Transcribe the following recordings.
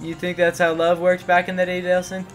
You think that's how love worked back in the day, Delson?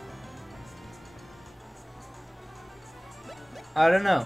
I don't know.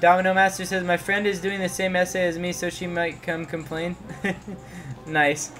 Domino Master says, my friend is doing the same essay as me, so she might come complain. nice.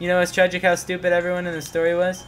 You know, it's tragic how stupid everyone in the story was.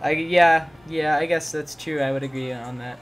I, yeah, yeah, I guess that's true. I would agree on that.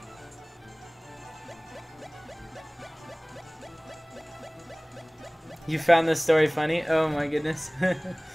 You found this story funny? Oh my goodness.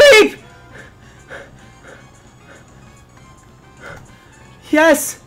Shiny Yes!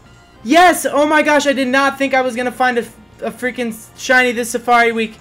Yes! Oh my gosh, I did not think I was gonna find a, a freaking shiny this Safari Week.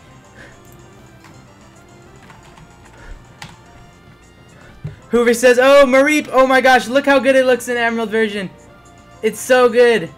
Hoover says, oh, Mareep, oh my gosh, look how good it looks in Emerald version. It's so good.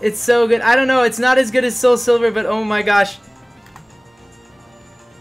It's so good. I don't know, it's not as good as Soul Silver, but oh my gosh.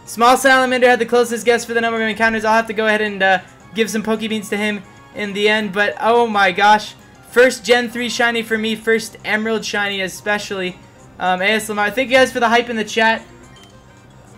Small Salamander had the closest guess for the number of encounters. I'll have to go ahead and uh, give some Pokebeans to him in the end, but oh my gosh. First Gen 3 Shiny for me, first Emerald Shiny especially. Um, AS Lamar, thank you guys for the hype in the chat.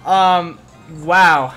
Um, wow.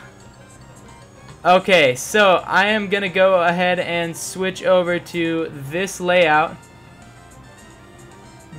Okay, so I am going to go ahead and switch over to this layout.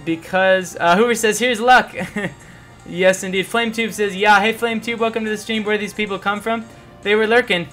Because, uh, Hoover says, here's luck. yes, indeed. FlameTube says, yeah, hey FlameTube, welcome to the stream. Where these people come from? They were lurking.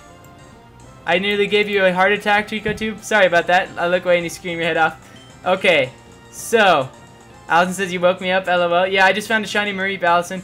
I nearly gave you a heart attack, TricoTube. Sorry about that. I look away and you scream your head off. Okay, so, Allison says you woke me up, lol. Yeah, I just found a shiny Mareep, Allison.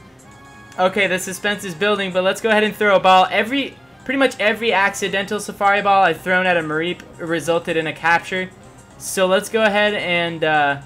Okay, the suspense is building, but let's go ahead and throw a ball. Every Pretty much every accidental Safari Ball I've thrown at a Mareep resulted in a capture. So let's go ahead and uh,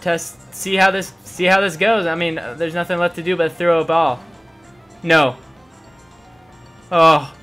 test, see how this, see how this goes. I mean, there's nothing left to do but throw a ball. No. Oh,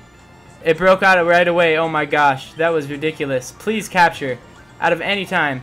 it broke out right away. Oh my gosh, that was ridiculous. Please capture, out of any time.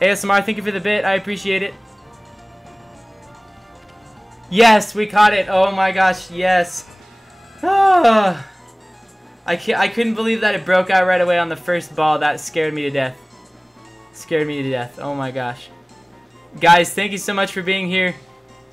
ASMR, thank you for the bit. I appreciate it. Yes, we caught it. Oh my gosh, yes. Ah. I, I couldn't believe that it broke out right away on the first ball. That scared me to death. Scared me to death. Oh my gosh. Guys, thank you so much for being here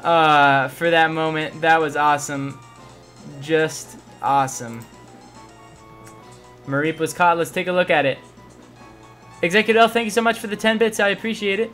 uh, for that moment. That was awesome. Just awesome. Mareep was caught. Let's take a look at it. Executive L, thank you so much for the 10 bits. I appreciate it.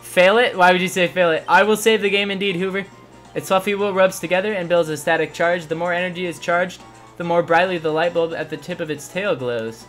Fail it? Why would you say fail it? I will save the game indeed, Hoover. Its fluffy wool rubs together and builds a static charge. The more energy is charged, the more brightly the light bulb at the tip of its tail glows.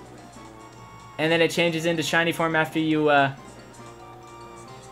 And then it changes into shiny form after you, uh...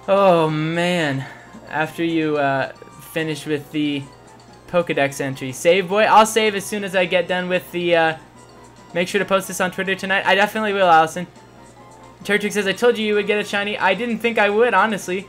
Oh, man. After you, uh, finish with the Pokedex entry. Save, boy? I'll save as soon as I get done with the, uh... Make sure to post this on Twitter tonight. I definitely will, Allison. Turtrick says, I told you you would get a shiny. I didn't think I would, honestly.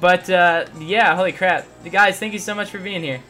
But, uh, yeah, holy crap. Guys, thank you so much for being here.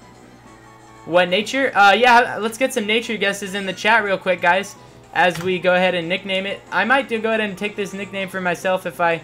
What, nature? Uh, yeah, let's get some nature guesses in the chat real quick, guys. As we go ahead and nickname it. I might do go ahead and take this nickname for myself if I...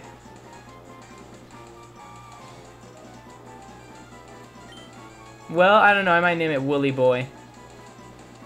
Well, I don't know. I might name it Woolly Boy.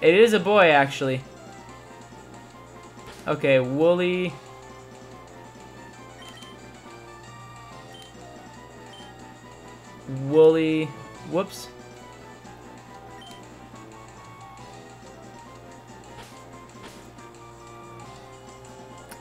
It is a boy, actually. Okay, Woolly... Woolly... Whoops.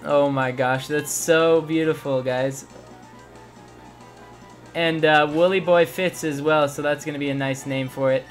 Oh my gosh, that's so beautiful, guys. And uh, Woolly Boy fits as well, so that's going to be a nice name for it.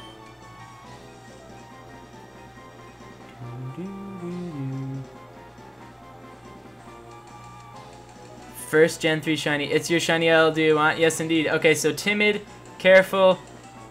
First Gen 3 Shiny. It's your Shiny L, do you want? Yes, indeed. Okay, so timid, careful,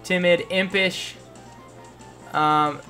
timid, impish. Um,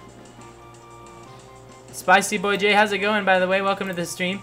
Spicy Boy J, how's it going, by the way? Welcome to the stream.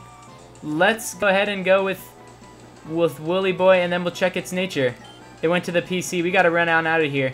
Let's go ahead and go with with Woolly Boy, and then we'll check its nature. It went to the PC. We gotta run on out of here.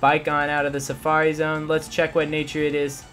Bike on out of the Safari Zone. Let's check what nature it is.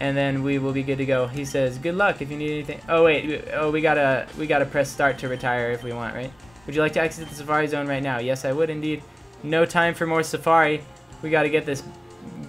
and then we will be good to go. He says, "Good luck if you need anything." Oh wait, oh we gotta we gotta press start to retire if we want, right? Would you like to exit the Safari Zone right now? Yes, I would indeed. No time for more Safari. We gotta get this.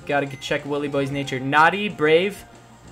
Gotta check Willy Boy's nature. Naughty, brave.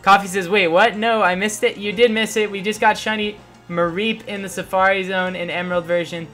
Coffee says, "Wait, what? No, I missed it. You did miss it. We just got shiny Mareep in the Safari Zone in Emerald version.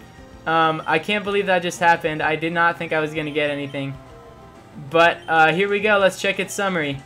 Um, I can't believe that just happened. I did not think I was gonna get anything." But uh, here we go. Let's check its summary.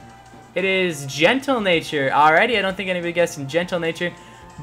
It is Gentle Nature. Alrighty, I don't think anybody guessed in Gentle Nature.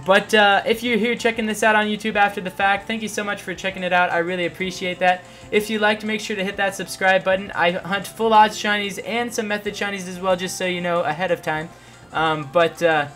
But uh, if you're here checking this out on YouTube after the fact, thank you so much for checking it out. I really appreciate that. If you liked, make sure to hit that subscribe button. I hunt full odds shinies and some method shinies as well, just so you know ahead of time. Um, but uh,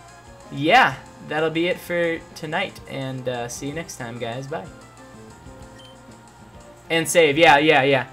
yeah, that'll be it for tonight. And uh, see you next time, guys. Bye. And save. Yeah, yeah, yeah.